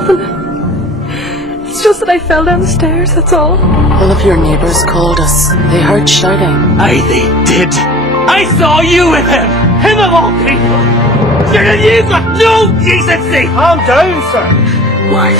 It's nothing. It's just that I fell down the stairs, that's all. One of your neighbours called us. They heard shouting. Aye, they did. I saw you with him. Him of all people. You're an you've got no decency. Calm down, sir. Why?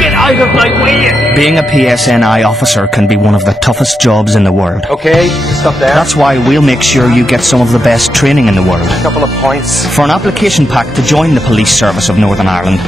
Get out of my way. Being a PSNI officer can be one of the toughest jobs in the world. Okay, stop there. That's why we'll make sure you get some of the best training in the world. a couple of points. For an application pack to join the Police Service of Northern Ireland,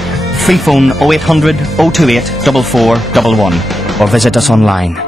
free phone 0800 028 4411 or visit us online.